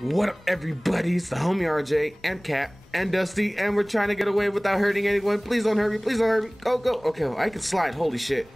What up, everybody? It's the homie RJ and Kat and Dusty, and we're trying to get away without hurting anyone. Please don't hurt me. Please don't hurt me. Go, go. Okay, well, I can slide. Holy shit.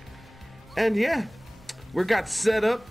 And yeah, we got set up.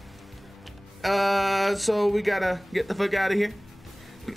Uh, so we gotta get the fuck out of here.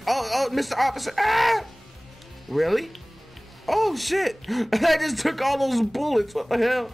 Oh, oh, Mr. Officer. Ah! Really? Oh shit! I just took all those bullets. What the hell?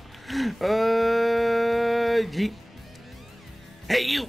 Uh, ye- hey you.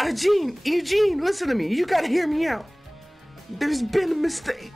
Eugene, Eugene, listen to me. You gotta hear me out. There's been a mistake.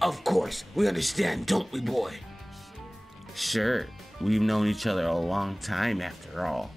Of course, we understand, don't we, boy? Sure, we've known each other a long time after all.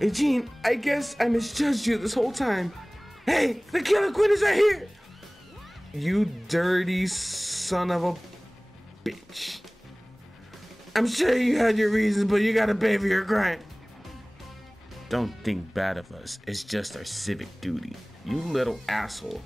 Eugene, I guess I misjudged you this whole time. Hey, the killer queen is right here. You dirty son of a bitch. I'm sure you had your reasons, but you gotta pay for your crime. Don't think bad of us, it's just our civic duty. You little asshole.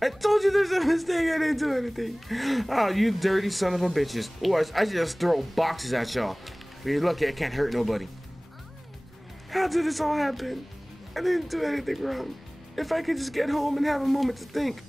I told you there's a mistake. I didn't do anything. Oh, you dirty son of a bitches. Oh, I, I just throw boxes at y'all. You're lucky I can't hurt nobody. How did this all happen? I didn't do anything wrong. If I could just get home and have a moment to think.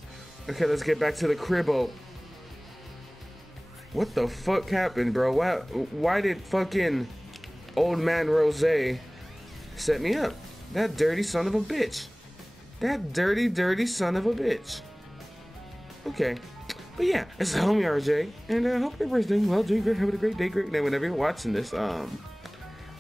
Okay, let's get back to the cribbo. What the fuck happened, bro? Why, why did fucking old man Rose set me up? That dirty son of a bitch. That dirty, dirty son of a bitch. Okay. But yeah, it's homie RJ, and I uh, hope everybody's doing well, doing great, having a great day, great night whenever you're watching this. Um,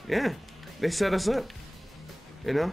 yeah, they set us up. You know,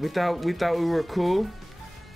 we thought we thought we were cool,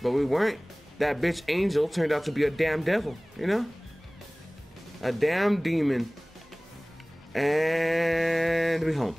but we weren't. That bitch Angel turned out to be a damn devil. You know, a damn demon. And we home.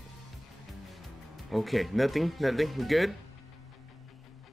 Okay, nothing, nothing. We good?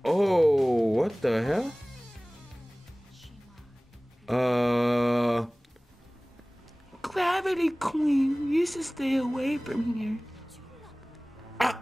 Oh, what the hell? Uh. Gravity Queen, you should stay away from here. Uh,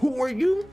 who are you?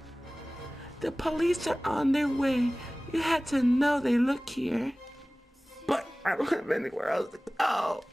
The police are on their way. You had to know they look here. But I don't have anywhere else to go.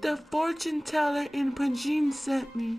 The fortune teller in Pleajeune sent me.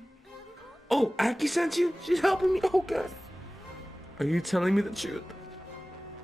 Oh, Aki sent you? She's helping me? Oh, God. Are you telling me the truth?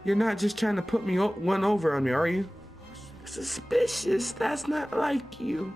You're not just trying to put me one over on me, are you? Suspicious. That's not like you.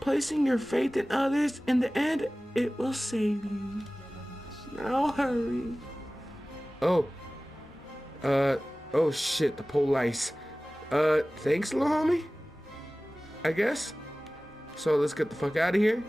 Placing your faith in others, in the end, it will save you. Now hurry. Oh. Uh, oh shit, the police. Uh, thanks, little homie? I guess. So let's get the fuck out of here.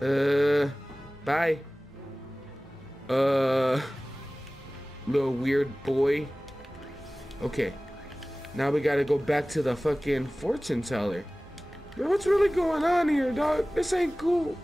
Uh, bye. Uh, little weird boy. Okay. Now we gotta go back to the fucking fortune teller. Bro, what's really going on here, dog? This ain't cool.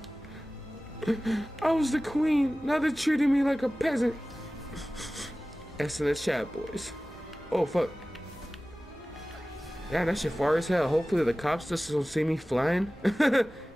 I was the queen. Now they're treating me like a peasant. S in the chat, boys. Oh, fuck. Yeah, that shit far as hell. Hopefully the cops just don't see me flying.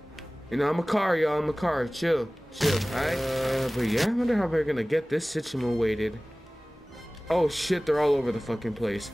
you know, I'm a car, y'all. I'm a car. Chill. Chill, alright? Uh, but yeah, I wonder how we're gonna get this situated. Oh, shit. They're all over the fucking place.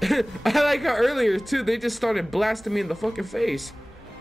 I like how earlier, too, they just started blasting me in the fucking face.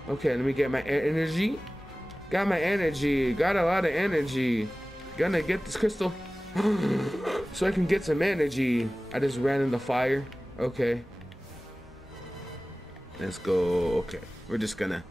Okay, let me get my energy. Got my energy. Got a lot of energy. Gonna get this crystal so I can get some energy. I just ran in the fire. Okay. Let's go. Okay. We're just gonna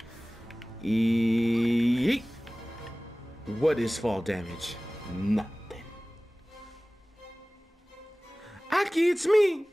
eat. What is fall damage? Nothing. Aki, it's me.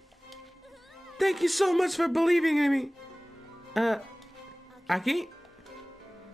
Thank you so much for believing in me. Uh, Aki?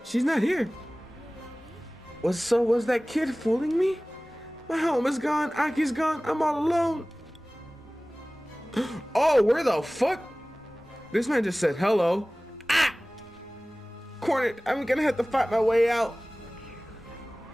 She's not here. Was so was that kid fooling me? My home is gone, Aki's gone, I'm all alone. Oh, where the fuck? This man just said hello. Cornered, I'm gonna have to fight my way out.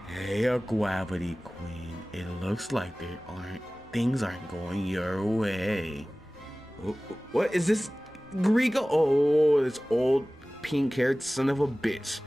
Hey, a gravity queen. It looks like there aren't things aren't going your way. What is this? Grigo? Oh, this old pink-haired son of a bitch.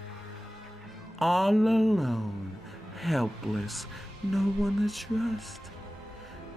All alone, helpless, no one to trust.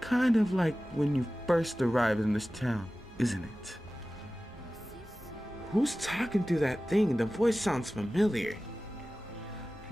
Kind of like when you first arrived in this town, isn't it? Who's talking through that thing? The voice sounds familiar.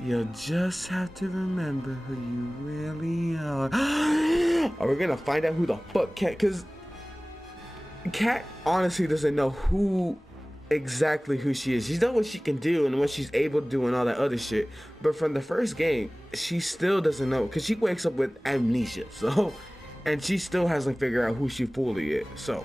You'll just have to remember who you really are. Are we gonna find out who the fuck Kat? Cause Kat honestly doesn't know who exactly who she is. She knows what she can do and what she's able to do and all that other shit. But from the first game, she still doesn't know because she wakes up with amnesia. So, and she still hasn't figured out who she fully is. So,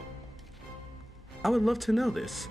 I would love to know this.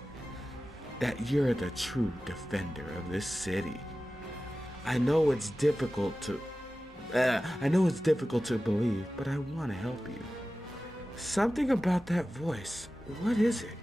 That you're the true defender of this city. I know it's difficult to. Uh, I know it's difficult to believe, but I want to help you. Something about that voice. What is it?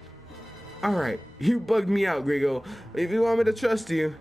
Alright, you bugged me out, Grigo. If you want me to trust you,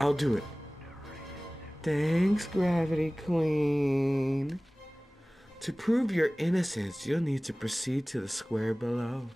I'll do it. Thanks, Gravity Queen. To prove your innocence, you'll need to proceed to the square below.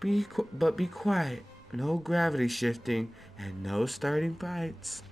Be but be quiet. No gravity shifting and no starting fights.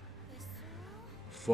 Fuck.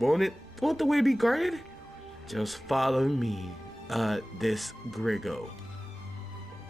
Won't it? Won't the way be guarded? Just follow me. Uh, this Grigo.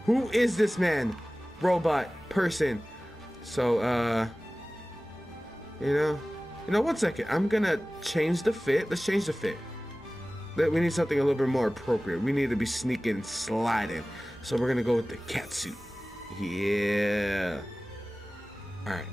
Who is this man? Robot, person. So, uh, you know, you know, one second. I'm gonna change the fit. Let's change the fit. We need something a little bit more appropriate. We need to be sneaking, sliding. So we're gonna go with the cat suit. Yeah. All right.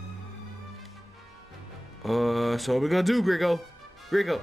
Uh, so what we gonna do, Grigo? Grigo.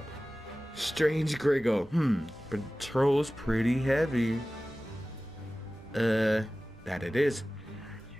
Strange Grigo. Hmm. Patrol's pretty heavy. Uh, that it is.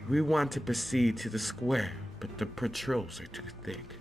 We want to proceed to the square, but the patrols are too thick.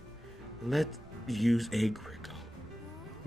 Let's use a Grigo.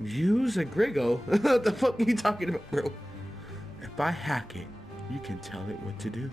Use a Grigo? what the fuck are you talking about, bro? If I hack it, you can tell it what to do.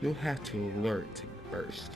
You'll have to alert it first.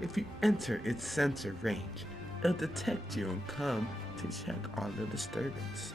If you enter its sensor range, it'll detect you and come to check on the disturbance.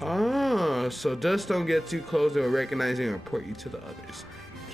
Ah, so just don't get too close to recognizing and report you to the others.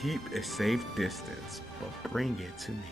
Keep a safe distance, but bring it to me.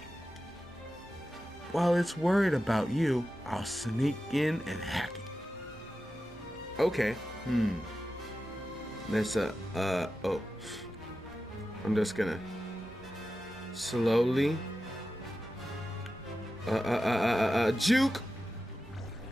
While it's worried about you, I'll sneak in and hack it. Okay. Hmm. Let's uh uh oh. I'm just gonna slowly uh uh uh uh uh, uh juke.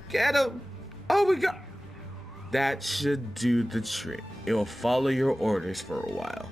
Get him. Oh we got that should do the trick. It will follow your orders for a while.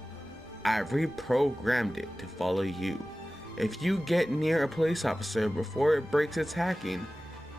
I reprogrammed it to follow you. If you get near a police officer before it breaks its hacking,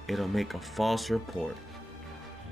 it'll make a false report.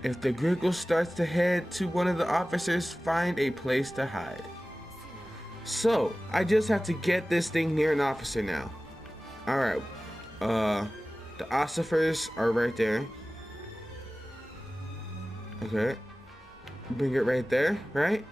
If the Griggle starts to head to one of the officers, find a place to hide. So, I just have to get this thing near an officer now. Alright, uh, the ossifers are right there. Okay. Bring it right there, right?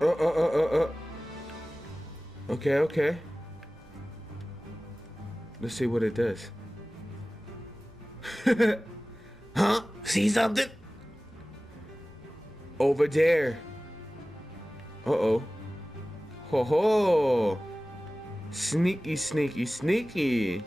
Uh, uh, uh, uh, uh. Okay, okay. Let's see what it does. huh? See something? Over there. Uh-oh. Ho ho. Sneaky, sneaky, sneaky.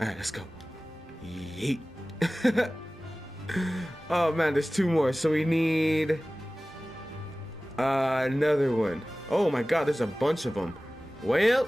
Alright, let's go. Yeet. oh man, there's two more. So we need uh, another one. Oh my god, there's a bunch of them. Well,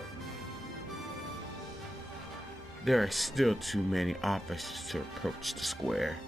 there are still too many officers to approach the square.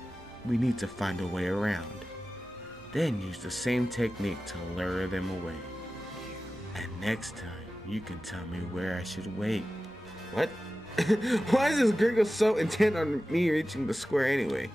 We need to find a way around. Then use the same technique to lure them away. And next time, you can tell me where I should wait. What? Why is this Gringo so intent on me reaching the square anyway?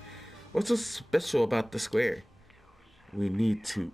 What's so special about the square? We need to.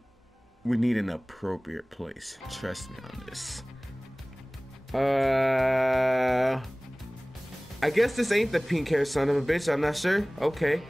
We need an appropriate place. Trust me on this. Uh. I guess this ain't the pink hair son of a bitch. I'm not sure. Okay.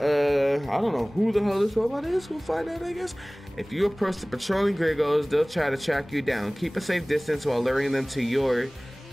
Uh, I don't know who the hell this robot is. We'll find out, I guess. If you approach the patrolling Grigos, they'll try to track you down. Keep a safe distance while luring them to your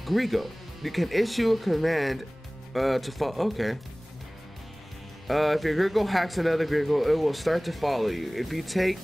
Grigo. You can issue a command uh, to follow. Okay. Uh, if your Griggle hacks another Griggle, it will start to follow you. If you take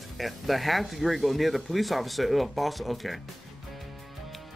the hacked Griggle near the police officer, it will follow. Okay.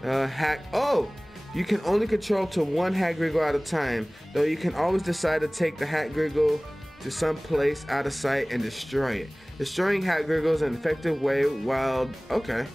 Uh, hack. Oh! You can only control to one hack Griggle at a time, though you can always decide to take the hack Griggle to some place out of sight and destroy it. Destroying Griggle is an effective way while. Okay.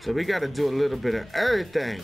So we gotta do a little bit of everything.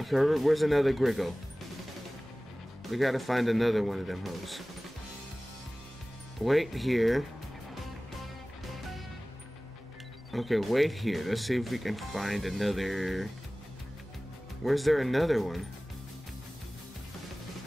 Okay, where's another Griggle? We gotta find another one of them hoes. Wait here. Okay, wait here. Let's see if we can find another... Where's there another one?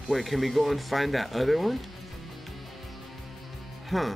Wait, can we go and find that other one? Huh.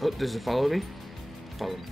Oh, does it follow me? Follow me.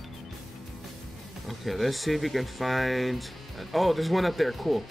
Okay, let's see if we can find... Oh, there's one up there. Cool.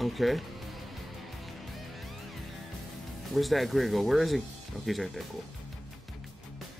Okay. Where's that Griggle? Where is he? Okay, he's right there. Cool.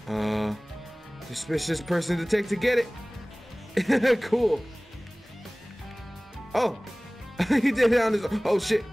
Uh, suspicious person to take to get it. cool. Oh, he did it on his. Oh shit.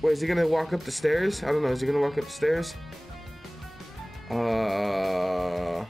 Wait, is he gonna walk up the stairs? I don't know. Is he gonna walk up the stairs? Uh.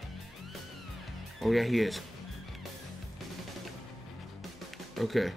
Oh yeah, he is. Okay.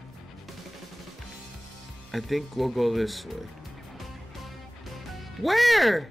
I think we'll go this way. Where?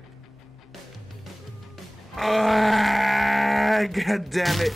Ah, God damn it.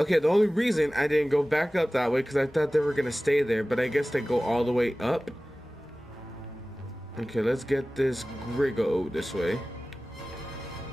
Okay, the only reason I didn't go back up that way because I thought they were going to stay there, but I guess they go all the way up. Okay, let's get this Griggle this way.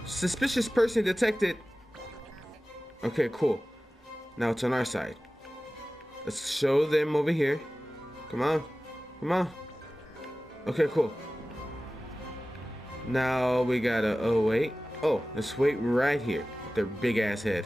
Suspicious person detected. Okay, cool. Now it's on our side. Let's show them over here. Come on. Come on. Okay, cool. Now we gotta, oh wait. Oh, let's wait right here their big ass head.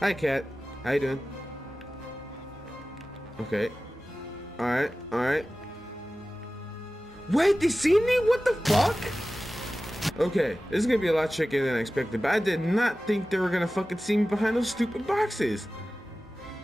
Hi cat, how you doing? Okay. Alright, alright. Wait, they see me? What the fuck? Okay, this is gonna be a lot trickier than I expected, but I did not think they were gonna fucking see me behind those stupid boxes.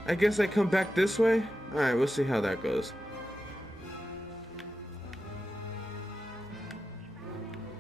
I guess I come back this way? Alright, we'll see how that goes.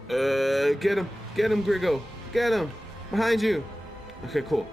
Uh, get him. Get him, Griggle. Get him. Behind you. Okay, cool.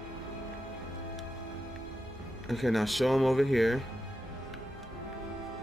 Okay, now show him over here.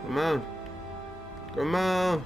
Come on. Come on.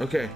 Okay.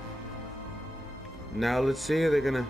now let's see. They're gonna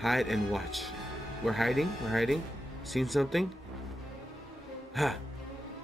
hide and watch. We're hiding. We're hiding. Seen something? Ha.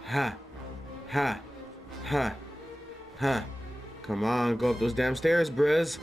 Ha. Ha. Ha. Huh. Come on, go up those damn stairs, Briz.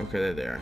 Okay, there.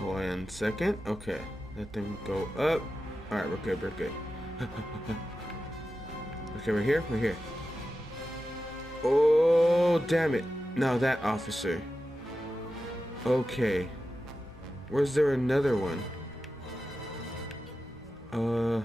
One second. Okay. Let them go up. Alright, we're good, we're good. okay, we're here, we're here. Oh, damn it. Now that officer. Okay. Where's there another one? Uh.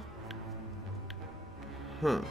Huh.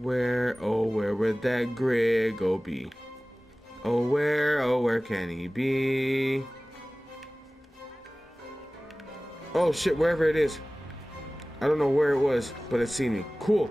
Where, oh, where would that Griggle be? Oh, where, oh, where can he be? Oh, shit, wherever it is. I don't know where it was, but it's seen me. Cool.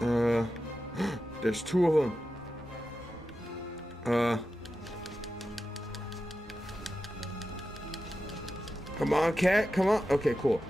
Uh, there's two of them. Uh. Come on, cat. Come on. Okay, cool.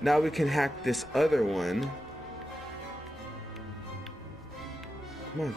Now we can hack this other one. Come on.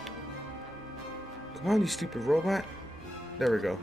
Come on, you stupid robot. There we go.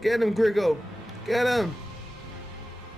Get him, Griggle. Get him.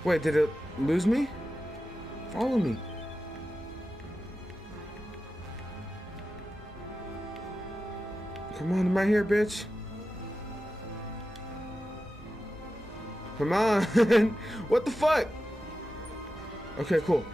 Wait, did it lose me? Follow me. Come on, I'm right here, bitch. Come on. what the fuck? Okay, cool.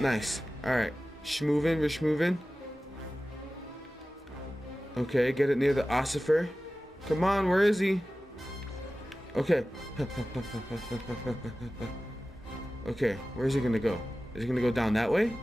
Nice. Alright. Schmovin, we're schmovin. Okay, get it near the ossifer. Come on, where is he? Okay. okay, where's he gonna go? Is he gonna go down that way?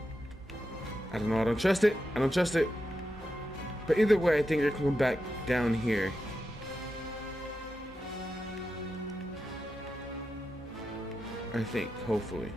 I don't know, I don't trust it. I don't trust it. But either way, I think they're coming back down here. I think, hopefully.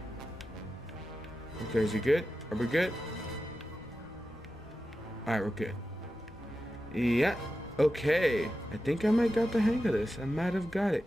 Okay, is he good? Are we good? Alright, we're good. Yeah, okay. I think I might got the hang of this. I might have got it.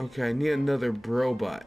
Okay, I need another brobot.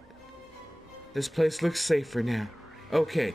This place looks safer now. Okay,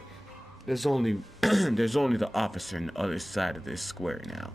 there's only there's only the officer on the other side of this square now.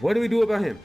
What do we do about him?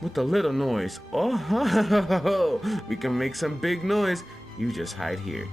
With a little noise. Oh, we can make some big noise. You just hide here.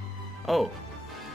Oh,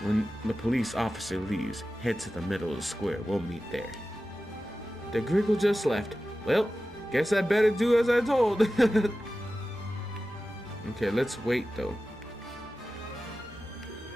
when the police officer leaves, head to the middle of the square. We'll meet there. The Griggle just left. Well, guess I better do as I told. okay, let's wait though.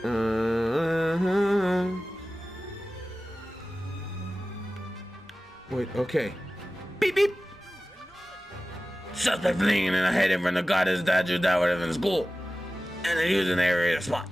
Uh-huh. Wait, okay. Beep beep. Suspect fleeing in the head in front of Goddess Dodger Tower in school. And they're using the area spot.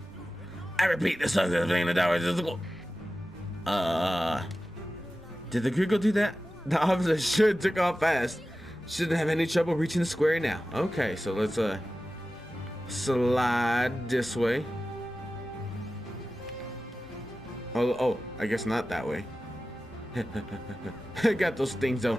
I repeat, the suspect fleeing the tower to school. Uh, did the Griggle do that? The officer should took off fast. Shouldn't have any trouble reaching the square now. Okay, so let's uh slide this way. Oh, oh, I guess not that way. I got those things though.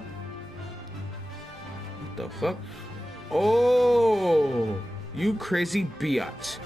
What the fuck? Oh, you crazy biatch.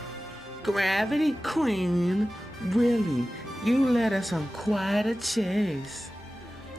Gravity Queen, really, you led us on quite a chase.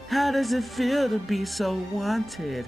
How does it feel to be so wanted?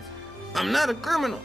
I'm not a criminal.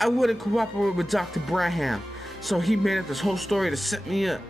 I wouldn't cooperate with Dr. Braham, so he made up this whole story to set me up.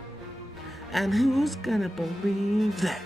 And who's gonna believe that?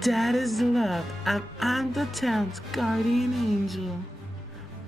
Dad is loved, and I'm the town's guardian angel.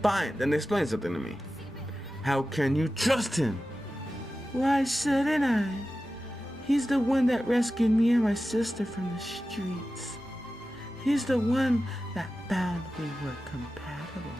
Fine, then explain something to me. How can you trust him? Why shouldn't I? He's the one that rescued me and my sister from the streets. He's the one that found we were compatible.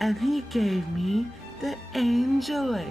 And he gave me the angel egg.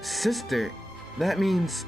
Sister, that means.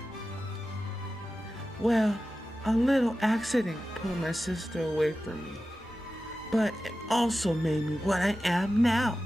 Well, a little accident pulled my sister away from me. But it also made me what I am now.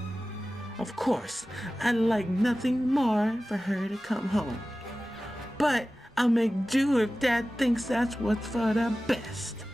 Of course, I'd like nothing more for her to come home. But I'll make do if Dad thinks that's what's for the best.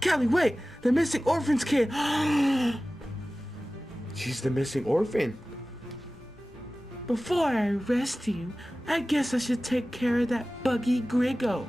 Kali, wait! The missing orphan's kid! She's the missing orphan. Before I arrest you, I guess I should take care of that buggy Griggo.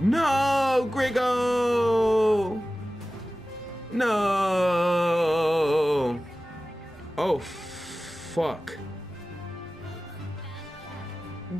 No, Griggo! No! Oh, fuck.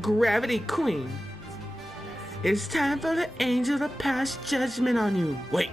Gravity Queen. It's time for the angel to pass judgment on you. Wait.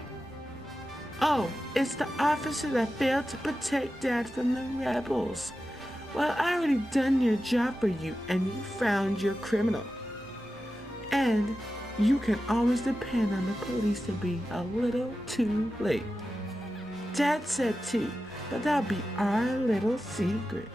Oh, it's the officer that failed to protect Dad from the rebels. Well, I already done your job for you and you found your criminal. And you can always depend on the police to be a little too late. Dad said too, but that'll be our little secret.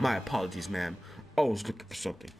My apologies, ma'am. Oh, I was looking for something.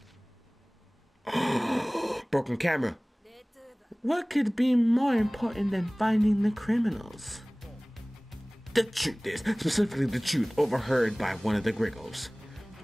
Broken camera. What could be more important than finding the criminals? The truth is, specifically the truth overheard by one of the Griggles.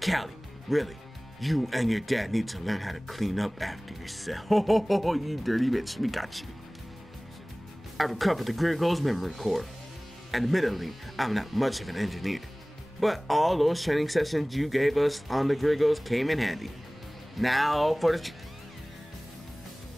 Kali, really, you and your dad need to learn how to clean up after yourself. Oh, you dirty bitch, we got you. I recovered the Griggles memory core. Admittedly, I'm not much of an engineer, but all those training sessions you gave us on the Griggles came in handy. Now for the.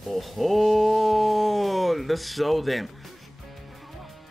Oh, let's show them.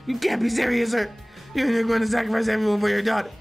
You can't be serious, sir. You're going to sacrifice everyone for your daughter.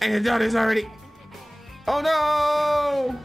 And your daughter's already. Oh no!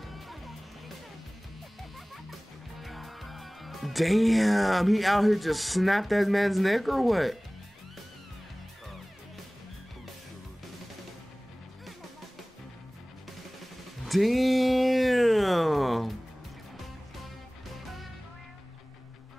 Damn, he out here just snapped that man's neck or what? Damn.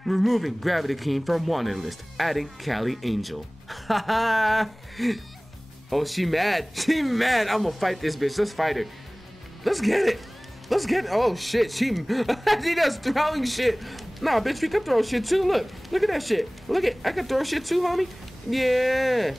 Removing Gravity King from wanted list, adding Kali Angel. oh, she mad. She mad. I'm gonna fight this bitch. Let's fight her. Let's get it. Let's get it. Oh shit. She she throwing shit. Nah, bitch, we can throw shit too. Look. Look at that shit. Look at I can throw shit too, homie. Yeah.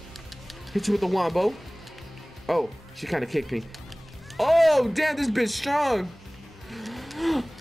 Hit you with the wombo. Oh, she kinda kicked me. Oh, damn, this bitch strong.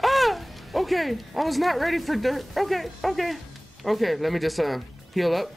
ah! Okay, I was not ready for dirt. Okay, okay. Okay, let me just uh, heal up.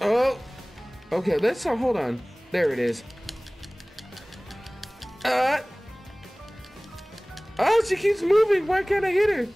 Oh, okay, let's uh, hold on. There it is. Uh. Oh, she keeps moving. Why can't I hit her?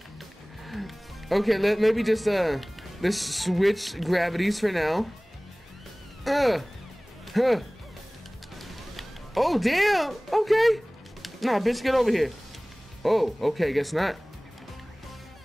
Okay, let maybe just uh, let's switch gravities for now. Uh, huh. Oh damn. Okay. Nah, bitch, get over here. Oh, okay, guess not.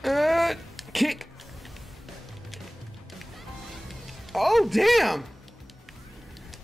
Uh, kick. Oh damn.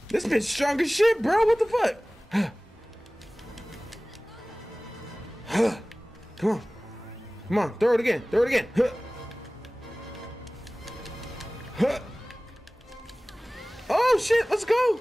This bitch strong as shit, bro. What the fuck? Huh. Come on. Come on, throw it again. Throw it again. Huh. Huh. Oh shit, let's go.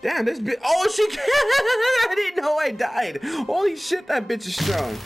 Damn, this bitch. Oh, she. I didn't know I died. Holy shit, that bitch is strong.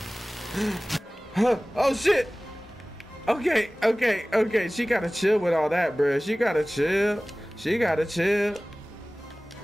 Oh shit. Okay, okay, okay. She gotta chill with all that, bruh. She gotta chill. She gotta chill.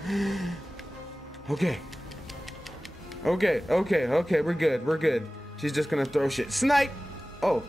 Okay. Okay, okay, okay. We're good. We're good. She's just gonna throw shit. Snipe! Oh.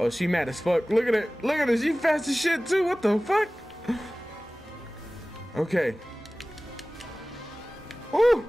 Oh, she mad as fuck. Look at her. Look at her. She fast as shit too. What the fuck? Okay. Ooh.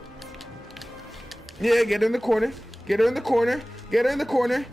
Yeah, get her in the corner. Get her in the corner. Get her in the corner.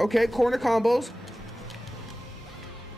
Okay, corner combos.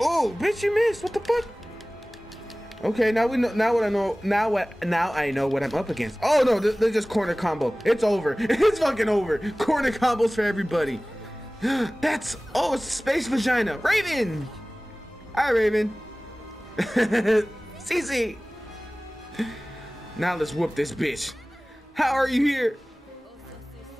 Oh, bitch, you missed. What the fuck? Okay, now we know. Now what I know. Now what? Now I know what I'm up against. Oh no, they're, just corner combo. It's over. It's fucking over. Corner combos for everybody. That's oh, it's space vagina. Raven. Hi, Raven. Cecie. Now let's whoop this bitch. How are you here?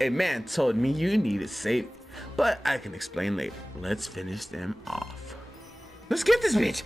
A man told me you needed safe, but I can explain later. Let's finish them off. Let's get this bitch.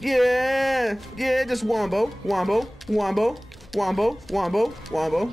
Yeah, yeah, just wombo, wombo, wombo, wombo, wombo, wombo.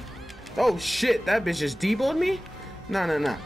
Oh shit, that bitch just deboed me? No, no, no.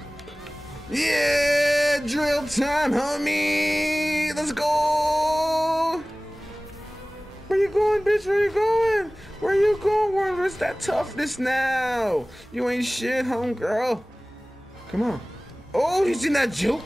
Yeah, drill time, homie. Let's go. Where you going, bitch? Where you going? Where you going? Where's that toughness now? You ain't shit, homegirl. Come on. Oh, you seen that juke?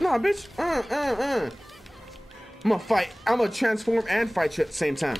Nah, bitch. Uh, uh, uh. I'm gonna fight. I'm gonna transform and fight you at the same time.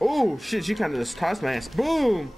Oh, shit. She kind of just tossed my ass. Boom.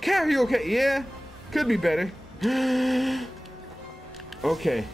Carry, okay? Yeah. Could be better. okay.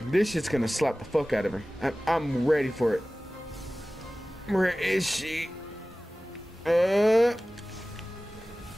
This shit's gonna slap the fuck out of her. I'm, I'm ready for it. Where is she? Uh.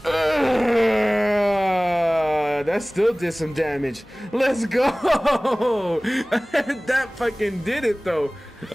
Uh, that still did some damage. Let's go! that fucking did it though.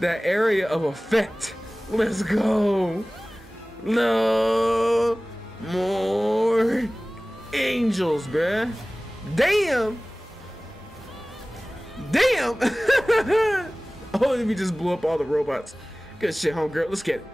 that area of effect. Let's go. No more angels, bruh. Damn. Damn! oh, if we just blew up all the robots. Good shit, homegirl. Let's get it.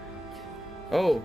Oh.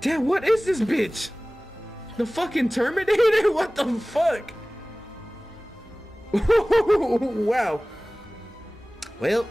Damn, what is this bitch? The fucking Terminator? What the fuck? wow. Well,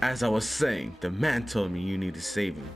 as I was saying, the man told me you needed saving.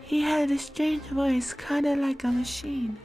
He had a strange voice, kinda like a machine.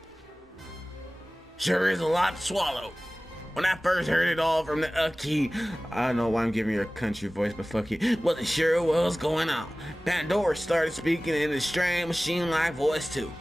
Sure is a lot to swallow. When I first heard it all from the Ucky, I don't know why I'm giving you a country voice, but fuck it. wasn't sure what was going on. Pandora started speaking in a strange machine-like voice too.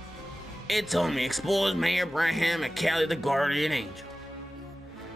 It told me expose Mayor Braham and Kali the Guardian Angel.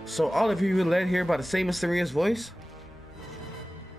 So all of you were led here by the same mysterious voice?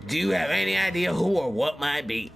Do you have any idea who or what might be?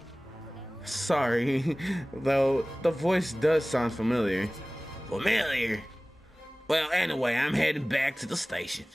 Sorry, though the voice does sound familiar. Familiar? Well, anyway, I'm heading back to the station.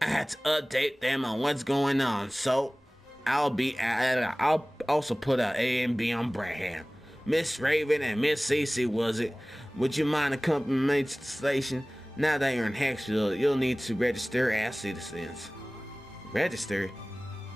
I had to update them on what's going on, so I'll be. I'll also put out A and B on Braham. Miss Raven and Miss Cecie, was it? Would you mind accompanying me to the station? Now that you're in Hekseville, you'll need to register as citizens. Register?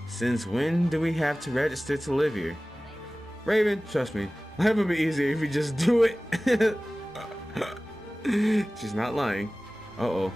Since when do we have to register to live here? Raven, trust me, life would be easier if you just do it. She's not lying. Uh oh.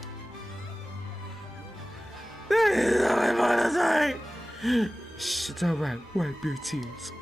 Shh, it's alright. Wipe your tears.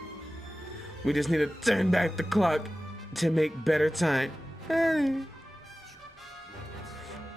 We just need to turn back the clock to make better time. Hey.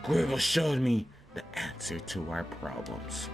Gribble showed me the answer to our problems.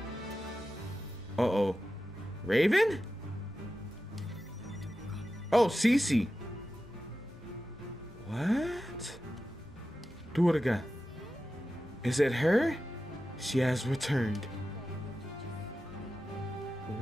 Uh-oh. Raven? Oh, Cecie. What? Durga. Is it her? She has returned.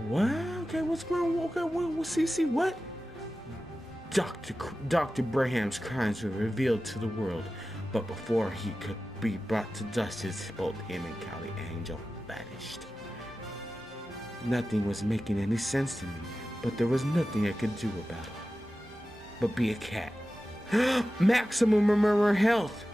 What? Okay, what's going on? Okay, what, what, Cecie, what? Dr. Dr. Braham's crimes were revealed to the world, but before he could be brought to justice, both him and Kali Angel vanished. Nothing was making any sense to me, but there was nothing I could do about it. But be a cat. Maximum remember health.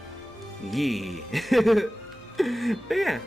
Yeah. But yeah.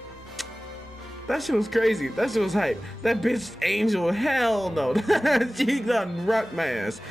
That shit was crazy. That shit was hype. That bitch Angel, hell no. she done rocked my ass.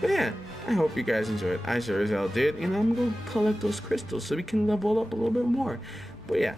But yeah, I hope you guys enjoyed. I sure as hell did. And I'm gonna collect those crystals so we can level up a little bit more. But yeah,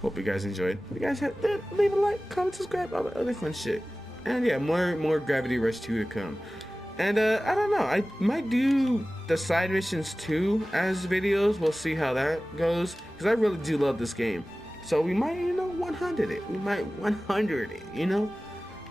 hope you guys enjoyed. If you guys had, leave a like, comment, subscribe, all the other fun shit. And yeah, more more Gravity Rush 2 to come. And uh, I don't know. I might do the side missions too as videos. We'll see how that goes. Because I really do love this game. So we might, you know, 100 it. We might 100 it, you know?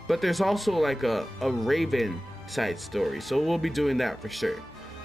But there's also like a, a Raven side story. So we'll be doing that for sure.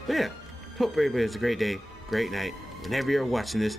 But yeah, hope everybody has a great day, great night. Whenever you're watching this.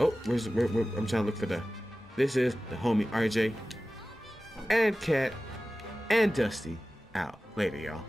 Oh, where's where, where, I'm trying to look for the. This is the homie RJ and Kat and Dusty out. Later, y'all.